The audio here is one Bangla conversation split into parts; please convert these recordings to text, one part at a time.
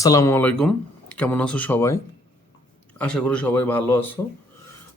আসসালামু আলাইকুম। কেমন আছো সবাই? আশা করি সবাই ভালো আছো।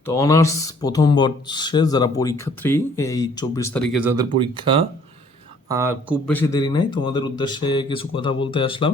তো অনার্স প্রথম বর্ষে যারা পরীক্ষার্থী, এই চব্বিশ তারিখে যাদের পরীক্ষা, আর খুব বেশি দেরি নাই, তোমাদের উদ্দেশ্যে কিছু কথা বলতে আসলাম।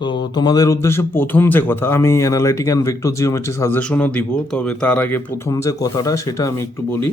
তো তোমাদের উদ্দেশ্যে প্রথম যে কথা, আমি অ্যানালাইটিক অ্যান্ড ভেক্টর জিওমেট্রি সাজেশনও দিব, তবে তার আগে প্রথম যে কথাটা, সেটা আমি একটু বলি।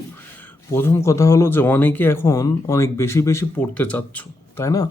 প্রথম কথা হলো যে, অনেকে এখন অনেক বেশি বেশি পড়তে চাচ্ছ, তাই না?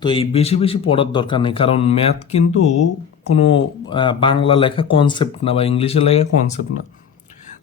তো এই বেশি বেশি পড়ার দরকার নেই, কারণ ম্যাথ কিন্তু কোনো বাংলা লেখা কনসেপ্ট না বা ইংলিশে লেখা কনসেপ্ট না।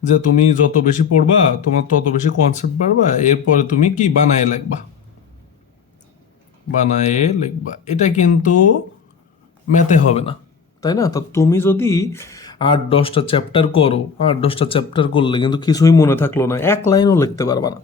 যে তুমি যত বেশি পড়বা, তোমার তত বেশি কনসেপ্ট পারবা এরপরে তুমি কি বানায় লিখবা? বানায়ে লিখবা। এটা কিন্তু ম্যাথে হবে না, তাই না? তা তুমি যদি আট দশটা চ্যাপ্টার করো, আট দশটা চ্যাপ্টার করলে কিন্তু কিছুই মনে থাকল না। এক লাইনও লিখতে পারবা না।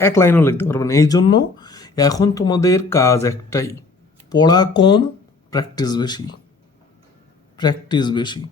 এক লাইনও লিখতে পারবে না। এই জন্য এখন তোমাদের কাজ একটাই, পড়া কম প্র্যাকটিস বেশি। প্র্যাকটিস বেশি।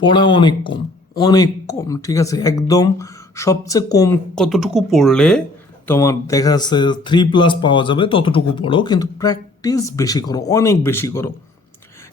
পড়া অনেক কম অনেক কম, ঠিক আছে? একদম সবচেয়ে কম কতটুকু পড়লে তোমার দেখা যাচ্ছে থ্রি প্লাস পাওয়া যাবে, ততটুকু পড়ো, কিন্তু প্র্যাকটিস বেশি করো, অনেক বেশি করো।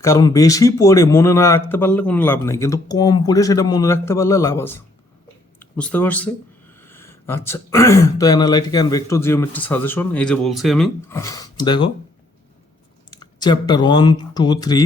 কারণ বেশি পড়ে মনে না রাখতে পারলে কোনো লাভ নেই, কিন্তু কম পড়ে সেটা মনে রাখতে পারলে লাভ আছে। বুঝতে পারছি? আচ্ছা তো analytic and vector geometry suggestion এই যে বলছি আমি, দেখো chapter one two three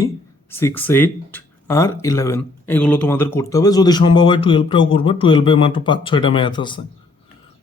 six eight আর ইলেভেন এগুলো তোমাদের করতে হবে। যদি সম্ভব হয় টুয়েলভটাও করবে টুয়েলভে মাত্র পাঁচ, ছয়টা ম্যাথ আছে।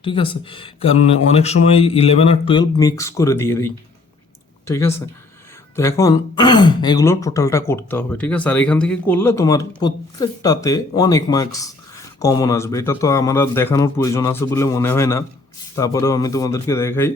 ঠিক আছে? কারণ অনেক সময় ইলেভেন আর টুয়েলভ মিক্স করে দিয়ে দিই। ঠিক আছে? তো এখন এগুলো টোটালটা করতে হবে। ঠিক আছে? আর এখান থেকে করলে তোমার প্রত্যেকটাতে অনেক মার্কস কমন আসবে। এটা তো আমার আর দেখানোর প্রয়োজন আছে বলে মনে হয় না। তারপরেও আমি তোমাদেরকে দেখাই।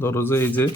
ধরো যে এই যে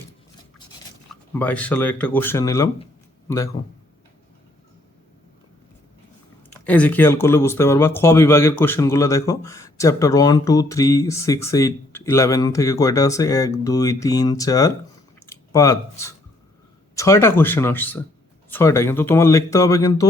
বাইশ সালে একটা কোশ্চেন নিলাম। দেখো। এই যে খেয়াল করলে বুঝতে পারবা। খ বিভাগের কোশ্চেনগুলো দেখো। Chapter one two three six eight eleven থেকে কয়টা আছে? এক, দুই, তিন, চার, পাঁচ। ছয়টা কোশ্চেন আসছে। ছয়টা। কিন্তু তোমার লিখতে হবে কিন্তু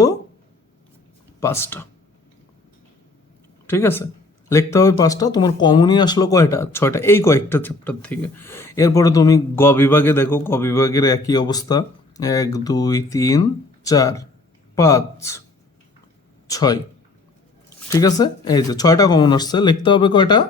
পাঁচটা। ঠিক আছে? লিখতে হবে পাঁচটা, তোমার কমনই আসলো কয়টা? ছয়টা, এই কয়েকটা চ্যাপ্টার থেকে। এরপরে তুমি গ বিভাগে দেখো, গ বিভাগের একই অবস্থা। এক, দুই, তিন, চার, পাঁচ, ছয়। ঠিক আছে? এই যে ছয়টা কমন আসছে, লিখতে হবে কয়টা?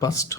পাঁচটা।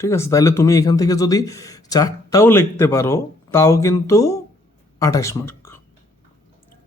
ঠিক আছে? তাহলে তুমি এখান থেকে যদি চারটাও লিখতে পারো, তাও কিন্তু আঠাশ মার্ক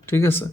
ঠিক আছে?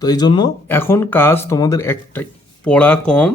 তো এই জন্য এখন কাজ তোমাদের একটাই। পড়া কম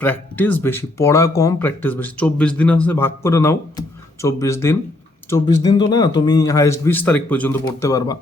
প্র্যাকটিস বেশি, পড়া কম প্র্যাকটিস বেশি। চব্বিশ দিন আছে, ভাগ করে নাও। চব্বিশ দিন। চব্বিশ দিন তো না, তুমি হাইস্ট বিশ তারিখ পর্যন্ত পড়তে পারবা।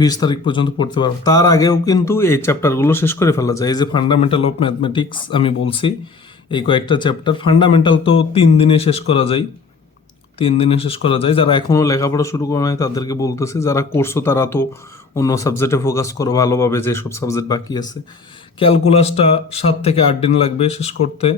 বিশ তারিখ পর্যন্ত পড়তে পারব। তার আগেও কিন্তু এই চ্যাপ্টারগুলো শেষ করে ফেলা যায়। এই যে ফান্ডামেন্টাল অফ ম্যাথমেটিক্স আমি বলছি, এই কয়েকটা চ্যাপ্টার ফান্ডামেন্টাল তো তিন দিনে শেষ করা যায়। তিন দিনে শেষ করা যায়। যারা এখনও লেখাপড়া শুরু করে নাই তাদেরকে বলতেছি, যারা করছ তারা তো অন্য সাবজেক্টে ফোকাস করো ভালোভাবে যেসব সাবজেক্ট বাকি আছে। ক্যালকুলাসটা সাত থেকে আট দিন লাগবে শেষ করতে,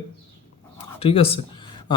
ঠিক আছে?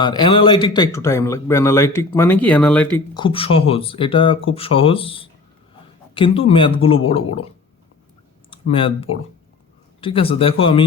আর অ্যানালাইটিকটা একটু টাইম লাগবে। অ্যানালাইটিক মানে কি? অ্যানালাইটিক খুব সহজ। এটা খুব সহজ, কিন্তু ম্যাথগুলো বড় বড়। ম্যাথ বড়। ঠিক আছে? দেখো, আমি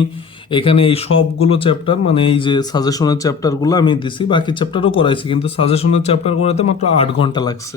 এখানে এই সবগুলো চ্যাপ্টার মানে এই যে সাজেশনের চ্যাপ্টারগুলো আমি দিছি, বাকি চ্যাপ্টারও করাইছি, কিন্তু সাজেশনের চ্যাপ্টার করাতে মাত্র আট ঘণ্টা লাগছে।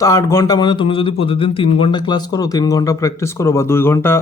তো আট ঘণ্টা মানে তুমি যদি প্রতিদিন তিন ঘণ্টা ক্লাস করো, তিন ঘণ্টা প্র্যাকটিস করো বা দুই ঘণ্টা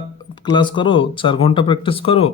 ক্লাস করো, চার ঘণ্টা প্র্যাকটিস করো,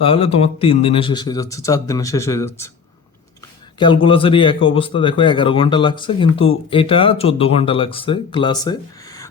তাহলে তোমার তিন দিনে শেষ হয়ে যাচ্ছে, চার দিনে শেষ হয়ে যাচ্ছে। ক্যালকুলাসেরই এক অবস্থা, দেখো এগারো ঘণ্টা লাগছে, কিন্তু এটা চোদ্দ ঘণ্টা লাগছে ক্লাসে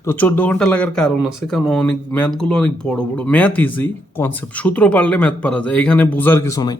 তো চোদ্দ ঘণ্টা লাগার কারণ আছে, কারণ অনেক ম্যাথগুলো অনেক বড় বড়। ম্যাথ ইজি কনসেপ্ট সূত্র পারলে ম্যাথ পারা যায়, এখানে বোঝার কিছু নাই।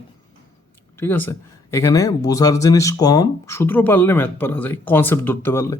ঠিক আছে? এখানে বোঝার জিনিস কম, সূত্র পারলে ম্যাথ পারা যায় কনসেপ্ট ধরতে পারলে।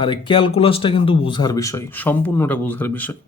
আর এই ক্যালকুলাসটা কিন্তু বোঝার বিষয়, সম্পূর্ণটা বোঝার বিষয়।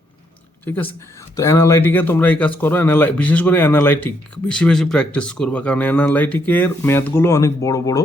ঠিক আছে? তো অ্যানালাইটিকে তোমরা এই কাজ করো অ্যানালাই বিশেষ করে অ্যানালাইটিক বেশি বেশি প্র্যাকটিস করবা, কারণ অ্যানালাইটিকের ম্যাথগুলো অনেক বড় বড়।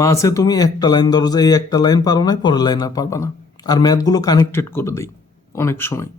মাঝে তুমি একটা লাইন ধরো যে এই একটা লাইন পারো না পরের লাইন আর পারবা না। আর ম্যাথগুলো কানেক্টেড করে দেই, অনেক সময়।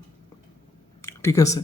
ঠিক আছে?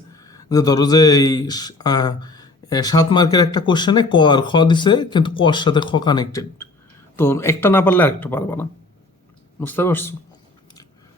যে ধরো যে এই সাত মার্কের একটা কোশ্চেনে ক আর খ দিছে, কিন্তু কর সাথে খ কানেক্টেড তো একটা না পারলে আরেকটা পারবা না। বুঝতে পারছ?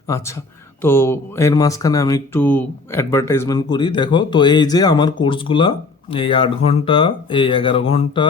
আচ্ছা তো এর মাঝখানে আমি একটু অ্যাডভার্টাইজমেন্ট করি। দেখো, তো এই যে আমার কোর্সগুলা এই আট ঘণ্টা, এই এগারো ঘণ্টা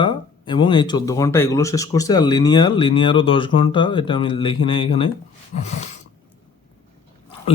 এবং এই চোদ্দ ঘণ্টা, এগুলো শেষ করছে। আর লিনিয়ার লিনিয়ারও দশ ঘণ্টা, এটা আমি লিখি নাই এখানে।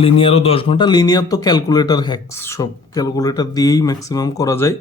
লিনিয়ারও দশ ঘণ্টা। লিনিয়ার তো ক্যালকুলেটর হ্যাক্স সব। ক্যালকুলেটর দিয়েই ম্যাক্সিমাম করা যায়।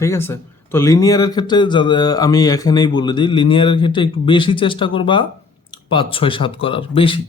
ঠিক আছে। তো লিনিয়ারের ক্ষেত্রে আমি এখানেই বলে দিই লিনিয়ারের ক্ষেত্রে একটু বেশি চেষ্টা করবা পাঁচ, ছয়, সাত করার, বেশি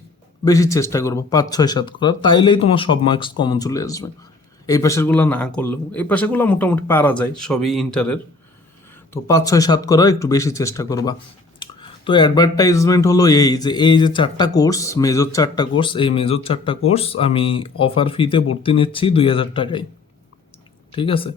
বেশি চেষ্টা করব পাঁচ, ছয়, সাত করার, তাইলেই তোমার সব মার্কস কমন চলে আসবে। এই পাশেরগুলো না করলেও, এই পাশেগুলো মোটামুটি পারা যায় সবই ইন্টারের তো পাঁচ, ছয়, সাত করার একটু বেশি চেষ্টা করবা। তো অ্যাডভার্টাইজমেন্ট হলো এই যে এই যে চারটা কোর্স মেজর চারটা কোর্স এই মেজর চারটা কোর্স আমি অফার ফিতে ভর্তি নিচ্ছি দুই হাজার টাকায়। ঠিক আছে?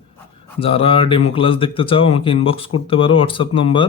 যারা ডেমো ক্লাস দেখতে চাও, আমাকে ইনবক্স করতে পারো হোয়াটসঅ্যাপ নম্বর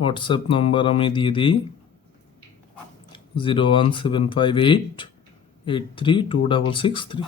হোয়াটসঅ্যাপ নম্বর আমি দিয়ে দিই। Zero one seven five eight eight three two double six three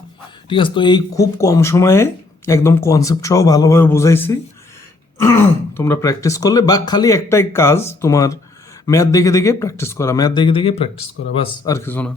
ঠিক আছে, তো এই খুব কম সময়ে একদম কনসেপ্ট সহ ভালোভাবে বোঝাইছি। তোমরা প্র্যাকটিস করলে, বা খালি একটাই কাজ তোমার ম্যাথ দেখে দেখে প্র্যাকটিস করা ম্যাথ দেখে দেখে প্র্যাকটিস করা বাস আর কিছু না।